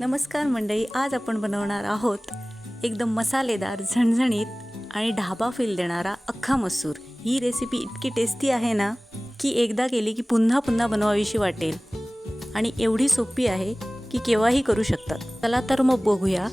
नमस्कार मंडळी आज आपण बनवणार आहोत एकदम मसालेदार झणझणीत आणि ढाबा फील देणारा अख्खा मसूर. ही रेसिपी इतकी टेस्टी आहे ना की एकदा केली की पुन्हा पुन्हा बनवावीशी वाटेल. आणि एवढी सोपी आहे की केव्हाही करू शकतात. चला तर मग बघूया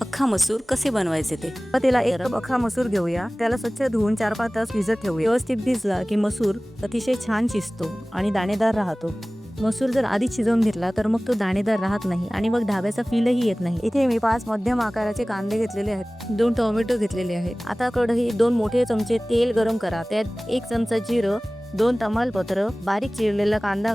अख्खा मसूर कसे बनवायचे ते. त्याला एक कप अख्खा मसूर घेऊया. त्याला स्वच्छ धुवून चार पाच तास भिजत ठेवूया. व्यवस्थित भिजला की मसूर अतिशय छान शिजतो आणि दाणेदार राहतो. मसूर जर आधीच शिजवून घेतला तर मग तो दाणेदार राहत नाही आणि मग ढाब्याचा फीलही येत नाही. इथे मी पाच मध्यम आकाराचे कांदे घेतलेले आहेत. दोन टोमॅटो घेतलेले आहेत. आता कढई दोन मोठे चमचे तेल गरम करा. त्यात एक चमचा जिरं दोन तमालपत्र बारीक चिरलेला कांदा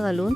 घालून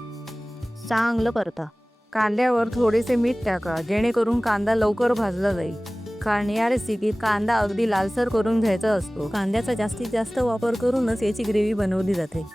चांगलं परता. कांद्यावर थोडेसे मीठ टाका जेणेकरून कांदा लवकर भाजला जाईल. कारण या रेसिपीत कांदा अगदी लालसर करून घ्यायचा असतो. कांद्याचा जास्तीत जास्त वापर करूनच याची ग्रेव्ही बनवली जाते.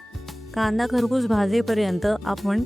कांदा खरपूस भाजेपर्यंत आपण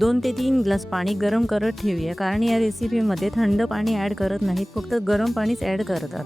दोन ते तीन ग्लास पाणी गरम करत ठेवूया. कारण या रेसिपीमध्ये थंड पाणी ॲड करत नाहीत फक्त गरम पाणीच ॲड करतात.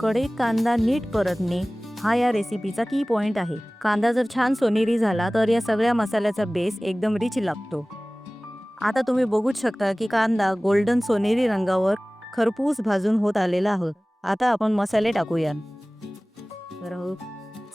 कडे कांदा नीट परतणे हा या रेसिपीचा की पॉईंट आहे. कांदा जर छान सोनेरी झाला तर या सगळ्या मसाल्याचा बेस एकदम रिच लागतो. आता तुम्ही बघूच शकता की कांदा गोल्डन सोनेरी रंगावर खरपूस भाजून होत आलेला आहे आता आपण मसाले टाकूया हो.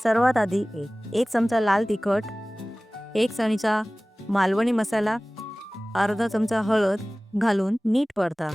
सर्वात आधी एक एक चमचा लाल तिखट एक चणीचा मालवणी मसाला अर्धा चमचा हळद घालून नीट परता.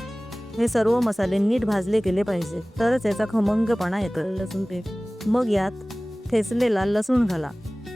हे सर्व मसाले नीट भाजले गेले पाहिजे तरच याचा खमंगपणा येतो. लसूण पीठ. मग यात ठेचलेला लसूण घाला.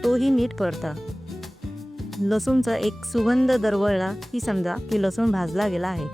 तोही नीट परता. लसूणचा एक सुगंध दरवळला की समजा की लसूण भाजला गेला आहे.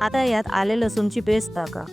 आता यात आले लसूणची पेस्ट टाका.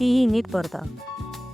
तीही नीट परता.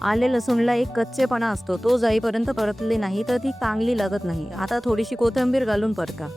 आले लसूणला एक कच्चेपणा असतो तो जाईपर्यंत परतले नाही तर ती चांगली लागत नाही. आता थोडीशी कोथिंबीर घालून परका.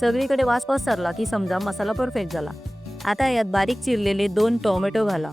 सगळीकडे वास पसरला की समजा मसाला परफेक्ट झाला. आता यात बारीक चिरलेले दोन टोमॅटो घाला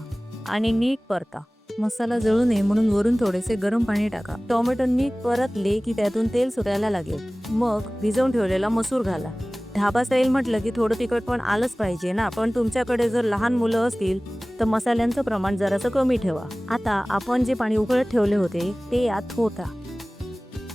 आणि नीट परता मसाला जळू नये म्हणून वरून थोडेसे गरम पाणी टाका. टोमॅटो नीट परतले की त्यातून तेल सुटायला लागेल. मग भिजवून ठेवलेला मसूर घाला. ढाबा स्टाईल म्हटलं की थोडं तिखट पण आलंच पाहिजे ना? पण तुमच्याकडे जर लहान मुलं असतील तर मसाल्यांचं प्रमाण जरासं कमी ठेवा. आता आपण जे पाणी उकळत ठेवले होते ते यात होता.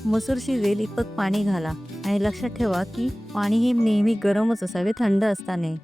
मसूर शिजेल इतपत पाणी घाला आणि लक्षात ठेवा की पाणी हे नेहमी गरमच असावे थंड असताना.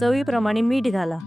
चवीप्रमाणे मीठ घाला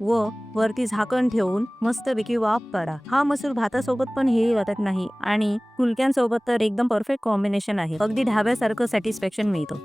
व वरती झाकण ठेवून मस्तपैकी वाफ करा. हा मसूर भातासोबत पण हे वाटत नाही आणि फुलक्यांसोबत तर एकदम परफेक्ट कॉम्बिनेशन आहे. अगदी ढाब्यासारखं सॅटिस्फॅक्शन मिळतो.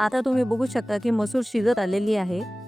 आता तुम्ही बघू शकता की मसूर शिजत आलेली आहे.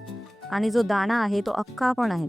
आणि जो दाणा आहे तो अख्खा पण आहे.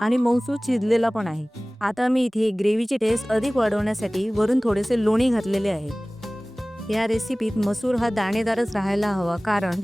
आणि मौसू चिजलेला पण आहे. आता मी इथे ग्रेव्हीची टेस्ट अधिक वाढवण्यासाठी वरून थोडेसे लोणी घातलेले आहे. या रेसिपीत मसूर हा दाणेदारच राहायला हवा कारण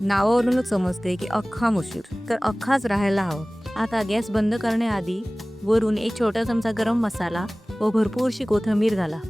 नावावरूनच समजते की अख्खा मसूर. तर अख्खाच राहायला हवा. आता गॅस बंद करण्याआधी वरून एक छोटा चमचा गरम मसाला व भरपूरशी कोथिंबीर घाला.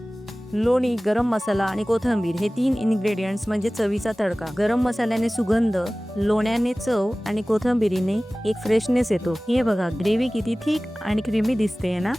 लोणी गरम मसाला आणि कोथिंबीर हे तीन इन्ग्रेडियंट्स म्हणजे चवीचा तडका. गरम मसाल्याने सुगंध लोण्याने चव आणि कोथिंबीरीने एक फ्रेशनेस येतो. हे बघा ग्रेव्ही किती थिक आणि क्रीमी दिसते ना?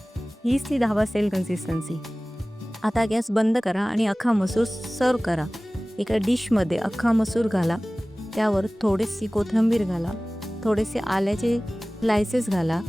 हीच ती धावा सेल कन्सिस्टन्सी आता गॅस बंद करा आणि अख्खा मसूर सर्व करा. एका डिशमध्ये अख्खा मसूर घाला. त्यावर थोडीशी कोथिंबीर घाला. थोडेसे आल्याचे स्लायसेस घाला.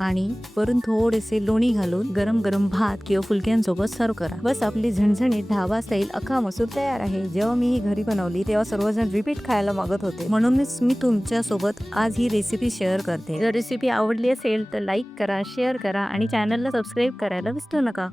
आणि वरून थोडेसे लोणी घालून गरम गरम भात किंवा फुलक्यांसोबत सर्व करा. बस आपली झणझणीत ढाबा स्टाईल अख्खा मसूर तयार आहे. जेव्हा मी ही घरी बनवली तेव्हा सर्वजण रिपीट खायला मागत होते. म्हणूनच मी तुमच्यासोबत आज ही रेसिपी शेअर करते. जर रेसिपी आवडली असेल तर लाईक करा शेअर करा आणि चॅनलला सबस्क्राईब करायला विसरू नका.